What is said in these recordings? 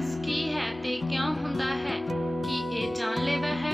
ਟਰਬੂਲੈਂਸ ਕੀ ਹੈ ਤੇ ਕਿਉਂ ਹੁੰਦਾ ਹੈ ਕੀ ਇਹ ਜਾਨਲੇਵਾ ਹੈ?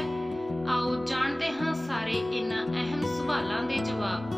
ਆਓ ਜਾਣਦੇ ਹਾਂ ਸਾਰੇ ਇਹਨਾਂ ਅਹਿਮ ਸਵਾਲਾਂ ਦੇ ਜਵਾਬ।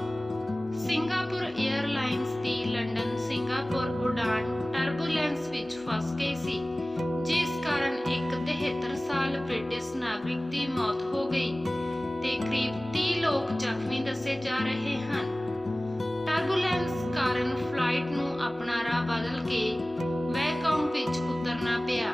ਸਿੰਗਾਪੁਰ 에ਅਰਲਾਈਨਸ ਦੀ ਲੰਡਨ, ਸਿੰਗਾਪੁਰ ਉਡਾਨ ਟਰਬੂਲੈਂਸ ਵਿੱਚ ਫਸ ਗਈ ਸੀ, ਜਿਸ ਕਾਰਨ ਇੱਕ 73 ਸਾਲ ਬ੍ਰਿਟਿਸ਼ ਨਾਗਰਿਕ ਦੀ ਮੌਤ ਹੋ ਗਈ ਤੇ ਕਰੀਬ 30 ਲੋਕ ਜ਼ਖਮੀ ਦੱਸੇ ਜਾ ਰਹੇ ਵਿੱਚ ਪਿਆ।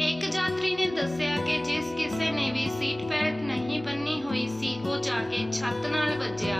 ਇੱਕ ਯਾਤਰੀ ਨੇ ਦੱਸਿਆ ਕਿ ਜਿਸ ਕਿਸੇ ਨੇ ਵੀ ਸੀਟ ਬੈਲਟ ਨਹੀਂ ਬੰਨੀ ਹੋਈ ਸੀ, ਉਹ ਜਾ ਕੇ ਛੱਤ ਨਾਲ ਵੱਜਿਆ।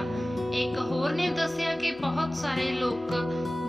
ਇੱਕ ਹੋਰ ਨੇ ਦੱਸਿਆ ਕਿ ਬਹੁਤ ਸਾਰੇ ਲੋਕ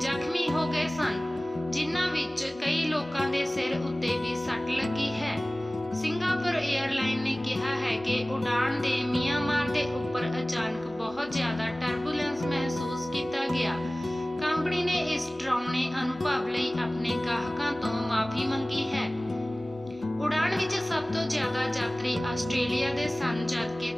ਜ਼ਖਮੀ ਹੋ ਗਏ ਸਨ, ਜਿਨ੍ਹਾਂ ਵਿੱਚ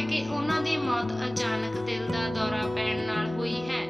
ਹੈ ਕਿ ਉਹਨਾਂ ਦੀ ਮੌਤ ਅਚਾਨਕ ਦਿਲ ਦਾ ਦੌਰਾ ਪੈਣ ਨਾਲ ਹੋਈ ਹੈ।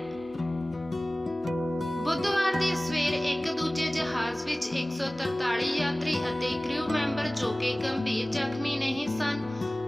ਬੁੱਧਵਾਰ ਦੀ ਸਵੇਰ ਇੱਕ ਦੂਜੇ ਜਹਾਜ਼ ਵਿੱਚ 143 ਯਾਤਰੀ ਅਤੇ ਕ੍ਰਿਊ ਮੈਂਬਰ ਜੋ ਕਿ ਗੰਭੀਰ ਜ਼ਖਮੀ ਨਹੀਂ ਸਨ,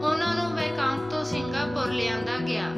ਉਹਨਾਂ ਨੂੰ ਵੈਕਾਂਗ ਤੋਂ ਸਿੰਗਾਪੁਰ ਲਿਆਂਦਾ ਗਿਆ।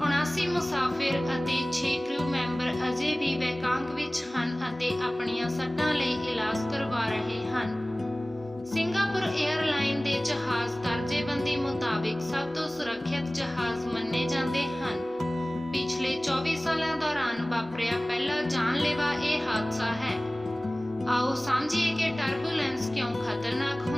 79 ਮੁਸਾਫਿਰ ਅਤੇ 6 ਕ੍ਰਿਊ ਮੈਂਬਰ ਅਜੇ ਵੀ ਵੈਕਾਂਗ ਵਿੱਚ ਹਨ।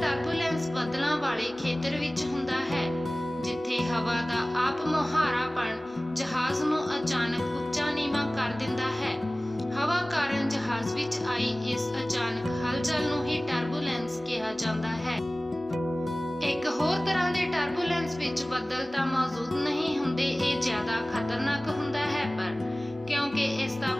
ਟਰਬੂਲੈਂਸ ਬਦਲਾਂ ਵਾਲੇ ਖੇਤਰ ਵਿੱਚ ਹੁੰਦਾ ਹੈ, ਜਿੱਥੇ ਹਵਾ ਦਾ ਆਪ ਮੁਹਾਰਾਪਣ ਜਹਾਜ਼ ਨੂੰ ਅਚਾਨਕ ਉੱਚਾ ਨੀਵਾਂ ਕਰ ਦਿੰਦਾ ਹੈ। ਹਵਾ ਕਾਰਨ ਜਹਾਜ਼ ਵਿੱਚ ਆਈ ਇਸ ਅਚਾਨਕ ਹਲਚਲ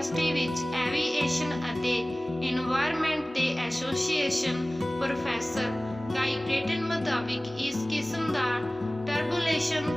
ਯੂਨੀਵਰਸਿਟੀ ਵਿੱਚ ਐਵੀਏਸ਼ਨ ਅਤੇ এনवायरमेंट ਦੇ ਐਸੋਸੀਏਸ਼ਨ ਪ੍ਰੋਫੈਸਰ ਗਾਈ ਕ੍ਰੇਟਨ ਮੁਤਾਬਿਕ ਇਸ ਕਿਸਮ ਦਾ ਟਰਬੂਲੇਸ਼ਨ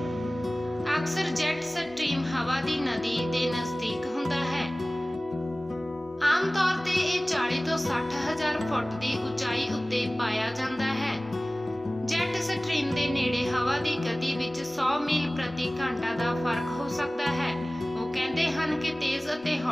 ਅਕਸਰ ਜੈਟ ਸਟ੍ਰੀਮ ਹਵਾ ਦੀ ਨਦੀ ਦੇ ਨਜ਼ਦੀਕ ਹੁੰਦਾ ਹੈ। ਆਮ ਤੌਰ ਤੇ ਇਹ 40 ਤੋਂ 60 ਹਜ਼ਾਰ ਫੁੱਟ ਦੀ ਉਚਾਈ ਉੱਤੇ ਪਾਇਆ ਜਾਂਦਾ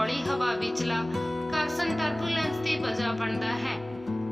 ਹੌਲੀ ਹਵਾ ਵਿਚਲਾ ਕਰਸਨ ਟਰਬੂਲੈਂਸ ਦੀ ਵਜ੍ਹਾ ਬਣਦਾ ਹੈ।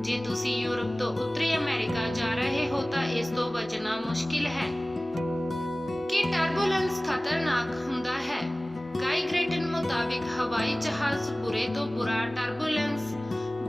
ਜੇ ਤੁਸੀਂ ਯੂਰਪ ਤੋਂ ਉੱਤਰੀ ਅਮਰੀਕਾ ਜਾ ਰਹੇ ਹੋ ਤਾਂ ਇਸ ਤੋਂ ਬਚਣਾ ਮੁਸ਼ਕਿਲ ਹੈ। ਕਿ ਟਰਬੂਲੈਂਸ ਖਤਰਨਾਕ ਹੁੰਦਾ ਹੈ? ਗਾਈ ਗ੍ਰੇਟਨ ਮੁਤਾਬਿਕ ਹਵਾਈ ਜਹਾਜ਼ ਬੁਰੇ ਤੋਂ ਬੁਰਾ ਟਰਬੂਲੈਂਸ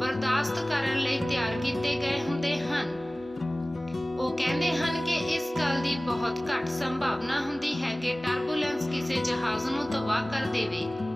ਬਰਦਾਸ਼ਤ ਕਰਨ ਲਈ ਤਿਆਰ ਕੀਤੇ ਗਏ ਹੁੰਦੇ ਹਨ। ਉਹ ਕਹਿੰਦੇ ਹਨ ਕਿ ਇਸ ਗੱਲ ਦੀ ਬਹੁਤ ਘੱਟ ਸੰਭਾਵਨਾ ਹੁੰਦੀ ਹੈ ਕਿ ਟਰਬੂਲੈਂਸ ਕਿਸੇ ਜਹਾਜ਼ ਨੂੰ ਤਬਾਹ ਕਰ ਦੇਵੇ।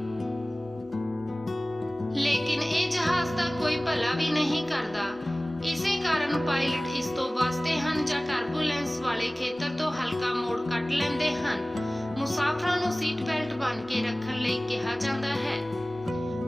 ਸੀਟ ਬੈਲਟ ਕੇ ਰੱਖਣ ਲਈ ਕਿਹਾ ਜਾਂਦਾ ਹੈ।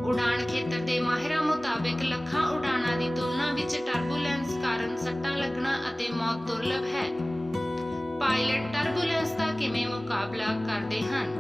ਉਡਾਣ ਖੇਤਰ ਦੇ ਮਾਹਿਰਾਂ ਮੁਤਾਬਕ ਲੱਖਾਂ ਉਡਾਣਾਂ ਦੀ ਤੁਲਨਾ ਵਿੱਚ ਟਰਬੂਲੈਂਸ ਕਾਰਨ ਸੱਟਾਂ ਲੱਗਣਾ ਅਤੇ ਮੌਤ ਦੁਰਲਭ ਹੈ। ਪਾਇਲਟ ਟਰਬੂਲੈਂਸ ਦਾ ਕਿਵੇਂ ਮੁਕਾਬਲਾ ਕਰਦੇ ਹਨ?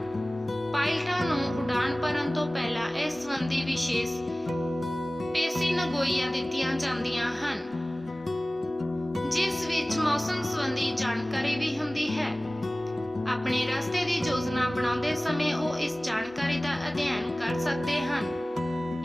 ਪਾਇਲਟਾਂ ਨੂੰ ਉਡਾਣ ਭਰਨ ਤੋਂ ਪਹਿਲਾਂ ਇਸ ਸੰਬੰਧੀ ਵਿਸ਼ੇਸ਼ ਪੇਸ਼ੀਨਗੋਈਆਂ ਦਿੱਤੀਆਂ ਜਾਂਦੀਆਂ ਹਨ, ਜਿਸ ਵਿੱਚ ਮੌਸਮ ਸੰਬੰਧੀ ਜਾਣਕਾਰੀ ਵੀ ਹੁੰਦੀ ਹੈ। ਆਪਣੇ ਰਸਤੇ ਦੀ ਯੋਜਨਾ ਬਣਾਉਂਦੇ ਸਮੇਂ ਉਹ ਇਸ ਜਾਣਕਾਰੀ ਦਾ ਅਧਿਐਨ ਕਰ ਸਕਦੇ ਹਨ।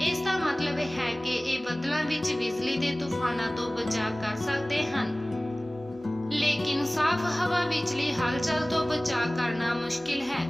ਇਸ ਦਾ ਮਤਲਬ ਹੈ ਕਿ ਇਹ ਬੱਦਲਾਂ ਵਿੱਚ ਬਿਜਲੀ ਦੇ ਤੂਫਾਨਾਂ ਤੋਂ ਬਚਾਅ ਕਰ ਸਕਦੇ ਹਨ। ਲੇਕਿਨ ਸਾਫ਼ ਹਵਾ ਬਿਜਲੀ ਹਲਚਲ ਤੋਂ ਬਚਾਅ ਕਰਨਾ ਮੁਸ਼ਕਿਲ ਹੈ।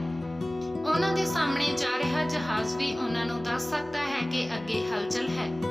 ਉਹਨਾਂ ਦੇ ਸਾਹਮਣੇ ਜਾ ਰਿਹਾ ਜਹਾਜ਼ ਵੀ ਉਹਨਾਂ ਨੂੰ ਦੱਸ ਸਕਦਾ ਹੈ ਕਿ ਅੱਗੇ ਹਲਚਲ ਹੈ।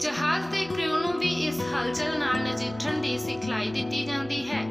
ਜਹਾਜ਼ ਦੇ ਕ੍ਰਿਊ ਨੂੰ ਵੀ ਇਸ ਹਲਚਲ ਨਾਲ ਨਜਿੱਠਣ ਦੀ ਸਿਖਲਾਈ ਦਿੱਤੀ ਜਾਂਦੀ ਹੈ।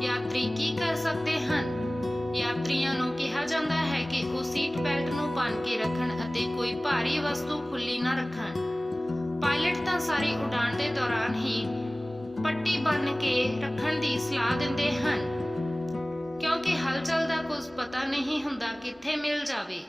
ਯਾਤਰੀ ਕੀ ਕਰ ਸਕਦੇ ਹਨ? ਯਾਤਰੀਆਂ ਨੂੰ ਕਿਹਾ ਜਾਂਦਾ ਹੈ ਕਿ ਉਹ ਸੀਟ ਬੈਲਟ ਨੂੰ ਬੰਨ ਕੇ ਰੱਖਣ ਅਤੇ ਕੋਈ ਭਾਰੀ ਵਸਤੂ ਖੁੱਲੀ ਨਾ ਰੱਖਣ। ਪਾਇਲਟ ਤਾਂ ਸਾਰੀ ਉਡਾਣ ਦੇ ਦੌਰਾਨ ਹੀ ਪੱਟੀ ਬੰਨ ਕੇ ਰੱਖਣ ਦੀ ਸਲਾਹ ਦਿੰਦੇ ਹਨ। ਕਿਉਂਕਿ ਹਲਚਲ ਦਾ ਕੁਝ ਪਤਾ ਨਹੀਂ ਹੁੰਦਾ ਕਿੱਥੇ ਮਿਲ ਜਾਵੇ।